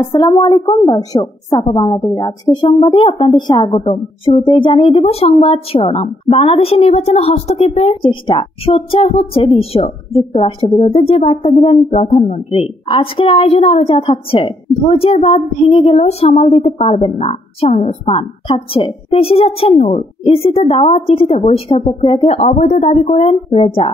আসসালামু আলাইকুম দর্শক, সাফা বাংলা টিভির আজকের সংবাদে আপনাদের স্বাগতম। শুরুতেই জানিয়ে দিব সংবাদ শিরোনাম। বাংলাদেশের নির্বাচনে হস্তক্ষেপের চেষ্টা, সোচ্চার হচ্ছে বিশ্ব। যুক্তরাষ্ট্র বিরুদ্ধে যে বার্তা দিলেন প্রধানমন্ত্রী। আজকের আয়োজনে আরও যা থাকছে, ধৈর্যের বাদ ভেঙে গেলেও সামাল দিতে পারবেন না। শামীম ওসমান, থাকছে, পেশে যাচ্ছেন নূর। ইসিতে দেওয়া চিঠিতে বহিষ্কার প্রক্রিয়াকে অবৈধ দাবি করেন রেজা।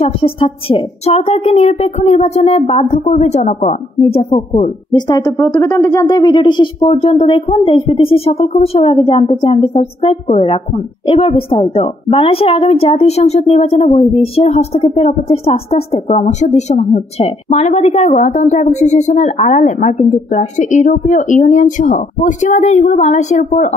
সবশেষ থাকছে, সরকারকে নিরপেক্ষ নির্বাচনে বাধ্য করবে জনগণ। মির্জা ফখরুল, বিস্তারিত প্রতিবেদনটি জানতে ভিডিওটি শেষ পর্যন্ত দেখুন। দেশ বিদেশের সকল খবর সবার আগে জানতে চ্যানেলটি সাবস্ক্রাইব করে রাখুন। এবার বিস্তারিত। বাংলাদেশের আগামী জাতীয় সংসদ নির্বাচনে বহির্বিশ্বের হস্তক্ষেপের অপচেষ্টা আস্তে আস্তে ক্রমশ দৃশ্যমান হচ্ছে। মানবাধিকার, গণতন্ত্র এবং সুশাসনের আড়ালে মার্কিন যুক্তরাষ্ট্র, ইউরোপীয় ইউনিয়ন সহ পশ্চিমা দেশগুলো বাংলাদেশের উপর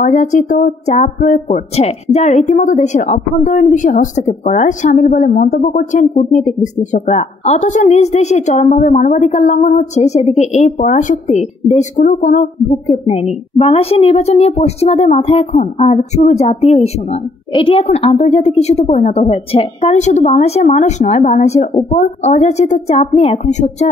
অযাচিত চাপ প্রয়োগ করছে, যা রীতিমতো দেশের অভ্যন্তরীণ বিষয়ে হস্তক্ষেপ করার সামিল বলে মন্তব্য করছেন কূটনৈতিক বিশ্লেষকরা। অথচ নিজ দেশে চরমভাবে মানবাধিকার লঙ্ঘন হচ্ছে, সেদিকে এই পরাশক্তি দেশগুলো কোনো ভূক্ষেপ নেয়নি। বাংলাদেশের নির্বাচন নিয়ে পশ্চিমাদের মাথা এখন আর শুরু জাতীয় ইস্যু নয়। এটি এখন আন্তর্জাতিক ইস্যুতে পরিণত হয়েছে। কারণ শুধু বাংলাদেশের মানুষ নয়, বাংলাদেশের উপর অযাচিত চাপ নিয়ে এখন সোচ্চার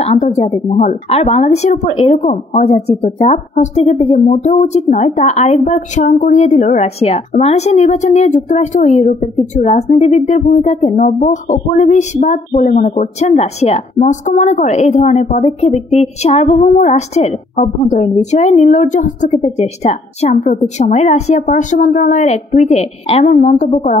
আন্তর্জাতিক মহল। আর বাংলাদেশের উপর এরকম অযাচিত চাপ হস্তক্ষেপে যে মোটেও উচিত নয়, তা আরেকবার স্মরণ করিয়ে দিল রাশিয়া। বাংলাদেশের নির্বাচন নিয়ে যুক্তরাষ্ট্র ও ইউরোপের কিছু রাজনীতিবিদদের ভূমিকাকে নব্য উপনিবেশবাদ বলে মনে করছেন রাশিয়া। মস্কো মনে করে এই ধরনের পদক্ষেপ একটি সার্বভৌম রাষ্ট্রের অভ্যন্তরীণ বিষয়ে নির্লজ্জ হস্তক্ষেপের চেষ্টা। সাম্প্রতিক সময়ে রাশিয়া পররাষ্ট্র মন্ত্রণালয়ের এক টুইটে এমন মন্তব্য করা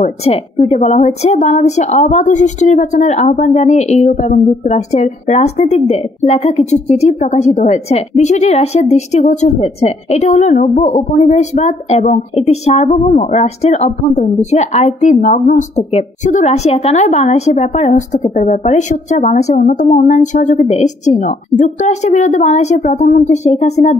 হয়েছে। টুইটে বলা হয়েছে, বাংলাদেশে অবাধ ও সুষ্ঠু নির্বাচনের আহ্বান জানিয়ে ইউরোপ এবং যুক্তরাষ্ট্রের রাজনীতিকদের লেখা কিছু চিঠি প্রকাশিত হয়েছে। বিষয়টি রাশিয়ার দৃষ্টিগোচর হয়েছে। এটা হলো নব্য উপনিবেশবাদ এবং একটি সার্বভৌম রাষ্ট্রের অভ্যন্তরীণ বিষয়ে, আরেকটি নগ্ন হস্তক্ষেপ। শুধু রাশিয়া একা নয়, বাংলাদেশের ব্যাপারে, হস্তক্ষেপের ব্যাপারে সোচ্চার বাংলাদেশের অন্যতম উন্নয়ন সহযোগী দেশ চীন যুক্তরাষ্ট্রের বিরুদ্ধে বাংলাদেশের প্রধানমন্ত্রী শেখ হাসিনার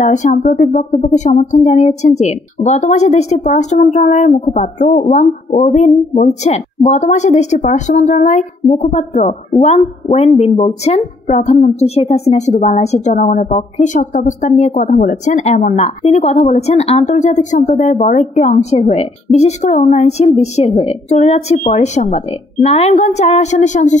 দেওয়া সাম্প্রতিক বক্তব্যকে সমর্থন জানিয়েছেন চীন। গত মাসে দেশটির পররাষ্ট্র মন্ত্রণালয়ের মুখপাত্র ওয়াং ওবিন বলছেন, গত মাসে দেশটির পররাষ্ট্র মন্ত্রণালয় মুখপাত্র ওয়াং ওয়েনবিন বলছেন, প্রধানমন্ত্রী শেখ হাসিনা শুধু বাংলাদেশের জনগণের পক্ষে শক্ত অবস্থান নিয়ে কথা বলেছেন এমন না। তিনি কথা বলেছেন আন্তর্জাতিক সম্প্রদায়ের বড় একটি অংশের হয়ে, বিশেষ করে উন্নয়নশীল বিশ্বের হয়ে। চলে যাচ্ছে পরের সংবাদে। নারায়ণগঞ্জ চার আসনের সংসদ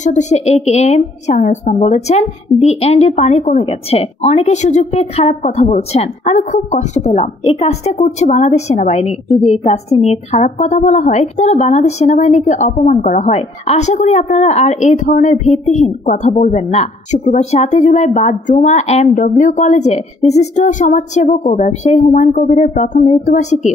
সদস্য A K M Shami Osman বলেছেন, দি এন্ড এর পানি কমে গেছে। অনেকে সুযোগ পেয়ে খারাপ কথা বলছেন। আমি খুব কষ্ট পেলাম। এই কাজটা করছে বাংলাদেশ সেনাবাহিনী। যদি এই কাজটি নিয়ে খারাপ কথা বলা হয় তাহলে বাংলাদেশ সেনাবাহিনীকে অপমান করা হয়। আশা করি আপনারা আর এই ধরনের ভিত্তিহীন কথা বলবেন না। শুক্রবার সাতই জুলাই বাদ জুমা এম ডব্লিউ কলেজে বিশিষ্ট সমাজসেবক ও ব্যবসায়ী হুমায়ুন কবিরের প্রথম মৃত্যুবার্ষিকী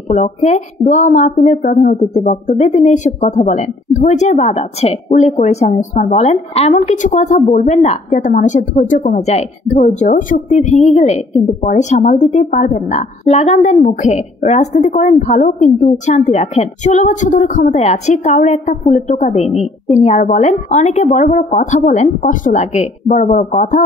উপলক্ষে দোয়া মাহফিলের প্রধান অতিথি বক্তব্যে তিনি এইসব কথা বলেন। ধৈর্যের বাদ আছে, উল্লেখ করে স্বামী ওসমান বলেন, এমন কিছু কথা বলবেন না যাতে মানুষের ধৈর্য কমে যায়। ধৈর্য, শক্তি ভেঙে গেলে কিন্তু পরে সামাল দিতে পারবেন না। লাগান দেন মুখে, রাজনীতি করেন ভালো কিন্তু শান্তি রাখেন। ষোলো বছর ধরে ক্ষমতায় আছি কাউরে একটা ফুলের টোকা দেয়নি তিনি আরও বলেন, অনেকে বড় বড় কথা বলেন, কষ্ট লাগে। বড় বড় কথা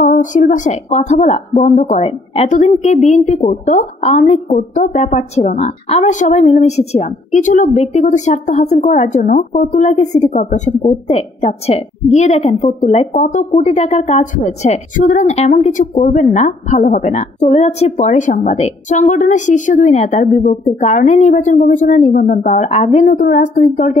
ও অশ্লীল ভাষায় কথা বলা বন্ধ করেন। এতদিন কে বিএনপি করত, আওয়ামী লীগ করত, ব্যাপার ছিল না। আমরা সবাই মিলেমিশে ছিলাম। কিছু লোক ব্যক্তিগত স্বার্থ হাসিল করার জন্য ফতুল্লাকে সিটি কর্পোরেশন করতে যাচ্ছে। গিয়ে দেখেন ফতুল্লায় কত কোটি টাকার কাজ হয়েছে। সুতরাং এমন কিছু করবেন না, ভালো হবে না। চলে যাচ্ছে পরে সংবাদে। সংগঠনের শীর্ষ দুই নেতার বিভক্তির কারণে নির্বাচন কমিশনের নিবন্ধন পাওয়ার আগে নতুন রাজনৈতিক দলটি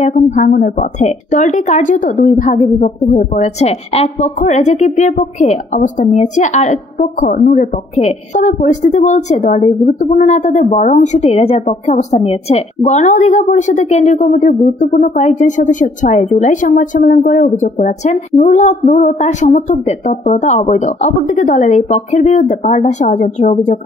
এখন ভাঙনের পথে। দলটি কার্যত দুই ভাগে বিভক্ত হয়ে পড়েছে। এক পক্ষ রেজা কিপ্রিয়ার পক্ষে অবস্থান নিয়েছে আর এক পক্ষ নূরের পক্ষে। তবে পরিস্থিতি বলছে, দলের গুরুত্বপূর্ণ নেতাদের বড় অংশটি রেজার পক্ষে অবস্থান নিয়েছে। গণ অধিকার পরিষদের কেন্দ্রীয় কমিটির গুরুত্বপূর্ণ কয়েকজন সদস্য ছয় জুলাই সংবাদ সম্মেলন করে অভিযোগ করেছেন, নুরুল হক নূর ও তার সমর্থকদের তৎপরতা অবৈধ। অপরদিকে দলের এই পক্ষের বিরুদ্ধে পাল্টা ষড়যন্ত্রের অভিযোগ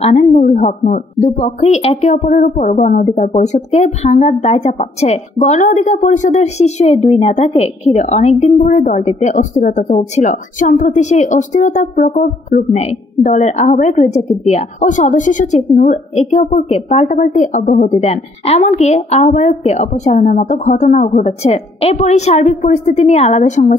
আনেন নুরুল হক নূর। দুপক্ষেই একে অপরের উপর গণ অধিকার পরিষদকে ভাঙার দায় চাপাচ্ছে। গণ অধিকার পরিষদের শীর্ষ এই দুই নেতাকে ঘিরে অনেকদিন ধরে দলটিতে অস্থিরতা চলছিল। সম্প্রতি সেই অস্থিরতার প্রকোপ রূপ নেয় দলের আহ্বায়ক রেজা কিবরিয়া ও সদস্য সচিব নূর একে অপরকে পাল্টাপাল্টি অব্যাহতি দেন। এমনকি আহ্বায়ককে অপসারণের মতো ঘটনাও ঘটেছে। এরপরই সার্বিক পরিস্থিতি নিয়ে আলাদা সংবাদ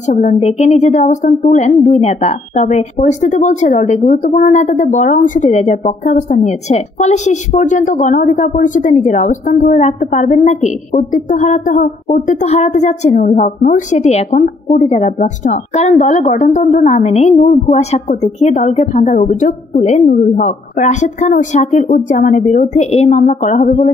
সম্মেলন ডেকে নিজেদের অবস্থান তুলেন দুই নেতা। তবে পরিস্থিতি বলছে, দলটির গুরুত্বপূর্ণ নেতাদের বড় অংশটি রেজার পক্ষে অবস্থান নিয়েছে। ফলে শেষ পর্যন্ত গণ অধিকার পরিষদে নিজের অবস্থান ধরে রাখতে পারবেন নাকি? কর্তৃত্ব হারাতে কর্তৃত্ব হারাতে যাচ্ছে যাচ্ছে নুরুল হক। নূর সেটি এখন কোটি টাকার প্রশ্ন। কারণ দলে গঠনতন্ত্র না মেনে নূর ভুয়া সাক্ষ্য দেখিয়ে দলকে ভাঙার অভিযোগ তুলে নুরুল হক। রাশেদ খান ও শাকিল উজ্জামানের বিরুদ্ধে এই মামলা করা হবে বলে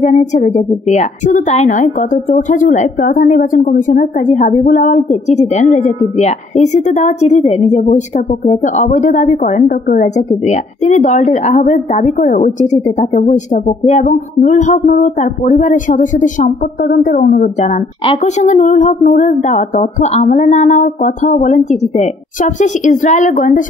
জানিয়েছে রেজা কিবরিয়া। শুধু তাই নয়, গত চৌঠা জুলাই প্রধান নির্বাচন কমিশনার কাজী হাবিবুল আওয়ালকে চিঠি দেন রেজা কিবরিয়া। ইসিতে দেওয়া চিঠিতে নিজের বহিষ্কার প্রক্রিয়াকে অবৈধ দাবি করেন ডক্টর রেজা কিবরিয়া। তিনি দলটির আহ্বায়ক দাবি করে ওই চিঠিতে তাকে বহিষ্কার প্রক্রিয়া এবং নুরুল হক নুরু তার পরিবারের সদস্যদের সম্পদ তদন্তের অনুরোধ জানান। একই সঙ্গে নুরুল হক নুরের দেওয়া তথ্য আমলে না নেওয়ার কথাও বলেন চিঠিতে। সবশেষ ইসরায়েলের গোয়েন্দা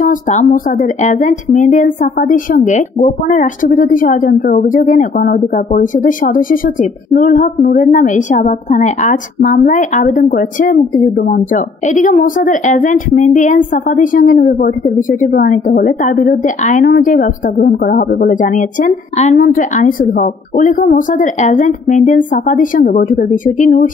সংস্থা মোসাদের এজেন্ট মেন্ডেল সাফাদির সঙ্গে গোপনে রাষ্ট্রবিরোধী ষড়যন্ত্রের অভিযোগ এনে গণ অধিকার পরিষদের সদস্য সচিব নুরুল হক নুরের নামে শাহবাগ থানায় আজ মামলায় আবেদন করেছে মুক্তিযুদ্ধ মঞ্চ। এদিকে মোসাদের এজেন্ট মেন্ডি এন সাফাদির সঙ্গে নুরের বৈঠকের বিষয়টি প্রমাণিত হলে তার বিরুদ্ধে আইন অনুযায়ী ব্যবস্থা গ্রহণ করা হবে বলে জানিয়েছেন আইনমন্ত্রী আনিসুল হক। উল্লেখ্য, মোসাদের এজেন্ট মেন্ডেন সাফাদির সঙ্গে বৈঠকের বিষয়টি নূর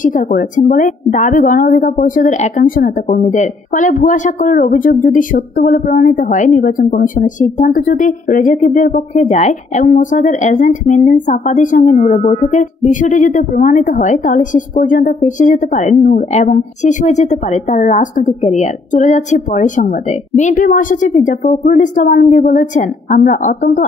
স্বীকার করেছেন বলে দাবি গণ অধিকার পরিষদের একাংশ নেতা কর্মীদের ফলে ভুয়া স্বাক্ষরের অভিযোগ যদি সত্য বলে প্রমাণিত হয়, নির্বাচন কমিশনের সিদ্ধান্ত যদি রেজা কিবদের পক্ষে যায় এবং মোসাদের এজেন্ট মেন্ডেন সাফাদির সঙ্গে নূরের বৈঠকের বিষয়টি যদি প্রমাণিত হয়, তাহলে শেষ পর্যন্ত ফেসে যেতে পারে নূর এবং শেষ হয়ে যেতে পারে তার রাজনৈতিক ক্যারিয়ার। চলে যাচ্ছে পরের সংবাদে। বিএনপি মহাসচিব মির্জা ফখরুল ইসলাম আলমগীর বলেছেন, আমরা অত্যন্ত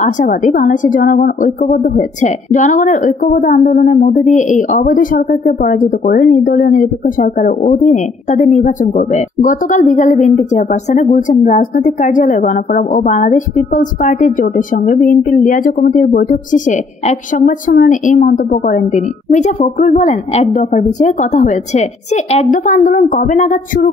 আশাবাদী বাংলাদেশের জনগণ ঐক্যবদ্ধ হয়েছে। জনগণের ঐক্যবদ্ধ আন্দোলনের মধ্যে দিয়ে এই অবৈধ সরকারকে পরাজিত করে নির্দলীয় নিরপেক্ষ সরকারের অধীনে তাদের নির্বাচন করবে। গতকাল বিকালে বিএনপি চেয়ারপারসনে গুলছেন রাজনৈতিক কার্যালয়ে গণফোরাম ও বাংলাদেশ পিপলস পার্টির জোটের সঙ্গে বিএনপির লিয়াজ কমিটির বৈঠক শেষে এক সংবাদ সম্মেলনে এই মন্তব্য করেন তিনি। মির্জা ফখরুল বলেন, এক দফার বিষয়ে কথা হয়েছে সে এক দফা আন্দোলন কবে নাগাদ শুরু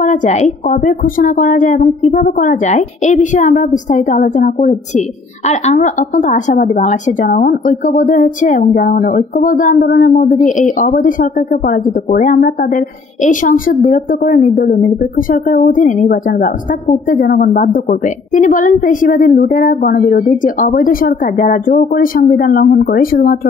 করা যায়, কবে ঘোষণা করা যায় এবং কীভাবে করা যায় এই বিষয়ে আমরা বিস্তারিত আলোচনা করেছি। আর আমরা অত্যন্ত আশাবাদী বাংলাদেশের জনগণ ঐক্যবদ্ধ হয়েছে এবং জনগণের ঐক্যবদ্ধ আন্দোলনের মধ্য দিয়ে এই অবৈধ সরকারকে পরাজিত করে আমরা তাদের এই সংসদ বিরক্ত করে নির্দলীয় নিরপেক্ষ সরকারের অধীনে নির্বাচন ব্যবস্থা করতে জনগণ বাধ্য করবে। তিনি বলেন পেশিবাদী লুটেরা, গণবিরোধী যে অবৈধ সরকার যারা জোর করে সংবিধান লঙ্ঘন করে শুধুমাত্র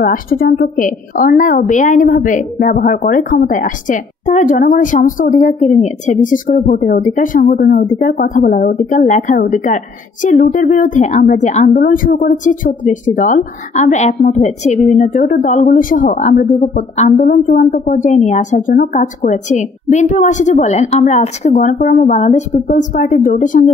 রাষ্ট্রযন্ত্রকে অন্যায় ও বেআইনিভাবে ব্যবহার করে ক্ষমতায় আসছে। তারা জনগণের সমস্ত অধিকার কেড়ে নিয়েছে, বিশেষ করে ভোটের অধিকার, সংগঠনের অধিকার, কথা বলার অধিকার, লেখার অধিকার। সে লুটের বিরুদ্ধে আমরা যে আন্দোলন শুরু করেছি, ছত্রিশটি দল, আমরা একমত হয়েছি। বিভিন্ন যৌথ দলগুলো সহ আমরা যুগপথ আন্দোলন চূড়ান্ত পর্যায়ে নিয়ে আসার জন্য কাজ করেছি। বিএনপি মহাসচিব বলেন, আমরা আজকে গণফোরাম ও বাংলাদেশ পিপলস পার্টির জোটের সঙ্গে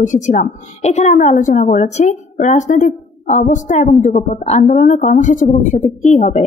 বসেছিলাম। এখানে আমরা আলোচনা করেছি রাজনৈতিক অবস্থা এবং যুগপথ আন্দোলনের কর্মসূচি ভবিষ্যতে কি হবে।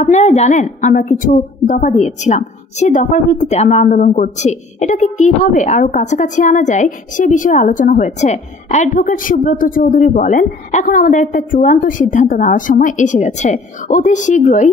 আপনারা জানেন, আমরা কিছু দফা দিয়েছিলাম। সে দফার ভিত্তিতে আমরা আন্দোলন করছি। এটাকে কীভাবে আরও কাছাকাছি আনা যায়, সে বিষয়ে আলোচনা হয়েছে। অ্যাডভোকেট সুব্রত চৌধুরী বলেন, এখন আমাদের একটা চূড়ান্ত সিদ্ধান্ত নেওয়ার সময় এসে গেছে। অতি শীঘ্রই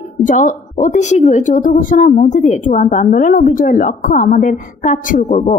অতি শীঘ্রই চৌথ ঘোষণার মধ্যে দিয়ে চূড়ান্ত আন্দোলন ও বিজয়ের লক্ষ্য আমাদের কাজ শুরু করব।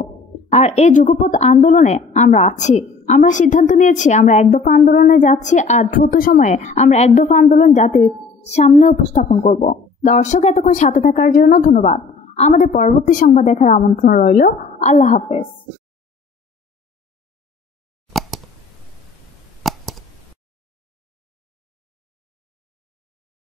আর এই যুগপথ আন্দোলনে আমরা আছি। আমরা সিদ্ধান্ত নিয়েছি, আমরা এক দফা আন্দোলনে যাচ্ছি, আর দ্রুত সময়ে আমরা এক দফা আন্দোলন জাতির সামনে উপস্থাপন করব। দর্শক, এতক্ষণ সাথে থাকার জন্য ধন্যবাদ। আমাদের পরবর্তী সংবাদ দেখার আমন্ত্রণ রইল। আল্লাহ হাফেজ।